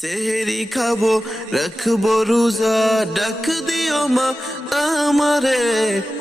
সেহেরি খাব, রাখব রোজা, ডাক দিও মা আমারে।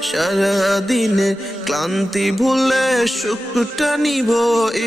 সারা দিনে ক্লান্তি ভুলে সুখটা নিব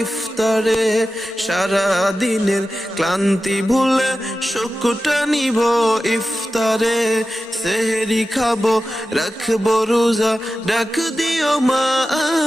ইফতারে। সারা দিনের ক্লান্তি ভুলে সুখটা নিব ইফতারে। সেহেরি খাব, রাখব রোজা, ডাক দিও মা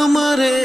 আমারে।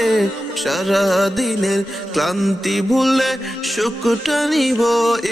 সারা দিনের ক্লান্তি ভুলে সুখটা নিব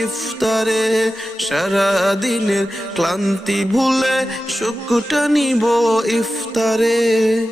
ইফতারে। সারা দিনের ক্লান্তি ভুলে সুখটা নিব ইফতারে।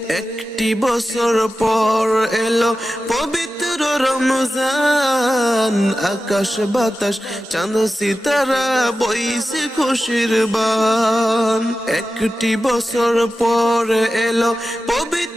একটি বছর পর এলো পবিত্র রমজান। আকাশ বাতাস, চাঁদ, সিতারা বইছে খুশির বান। একটি বছর পর এলো পবিত্র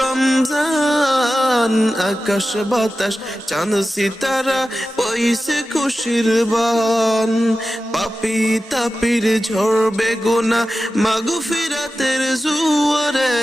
রমজান আকাশ বাতাস চাঁদ সিতারা বইছে খুশির বান। পাপি তাপির ঝরবে গোনা মাগু ফিরাতের জুয়ারে।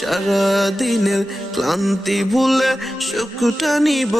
সারা দিনের ক্লান্তি ভুলে সুখটা নিব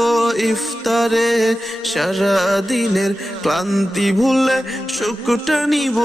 ইফতারে। সারা দিনের ক্লান্তি ভুলে সুখটা নিব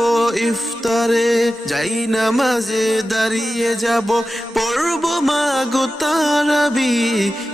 ইফতারে। যাই না মাঝে দাঁড়িয়ে যাব, পড়ব মাগো তারাবি।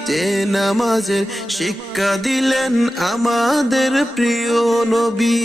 যে নামাজের শিক্ষা দিলেন আমাদের প্রিয় নবী,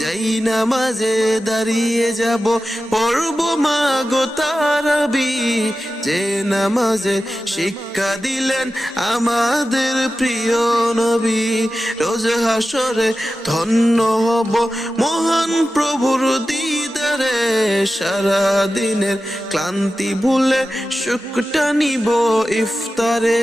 যাই নামাজে দাঁড়িয়ে যাব, পড়ব মাগো তারাবি। যে নামাজে শিক্ষা দিলেন আমাদের প্রিয় নবী, রোজ হাসরে ধন্য হব মহান প্রভুর দিদারে সারা দিনের ক্লান্তি ভুলে সুখটা নিব ইফতারে।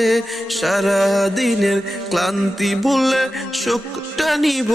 সারা দিনের ক্লান্তি ভুলে সুখটা নিব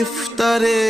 ইফতারে।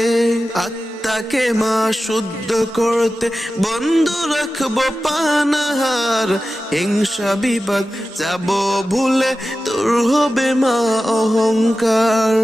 আত্মাকে মা শুদ্ধ করতে বন্ধ রাখব পানাহার। হিংসা বিবাদ যাব ভুলে তোর হবে মা অহংকার।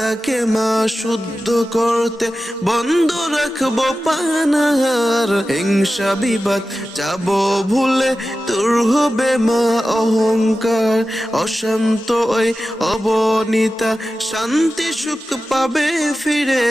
আত্মাকে মা শুদ্ধ করতে বন্ধ রাখব পানাহার। হিংসা বিবাদ যাব ভুলে তোর হবে মা অহংকার। অশান্ত ওই অবনীতা শান্তি সুখ পাবে ফিরে।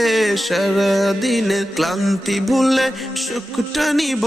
সারা দিনের ক্লান্তি ভুলে সুখটা নিব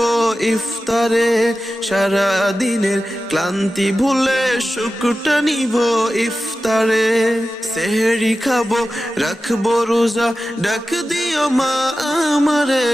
ইফতারে। সারা দিনের ক্লান্তি ভুলে সুখটা নিব ইফতারে। সেহেরি খাব রাখব রোজা, ডাক দিও মা আমারে।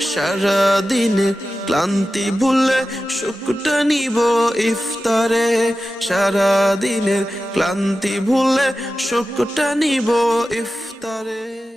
সারা দিন ক্লান্তি ভুলে সুখটা নিব ইফতারে। সারা দিনের ক্লান্তি ভুলে সুখটা নিব ইফতারে।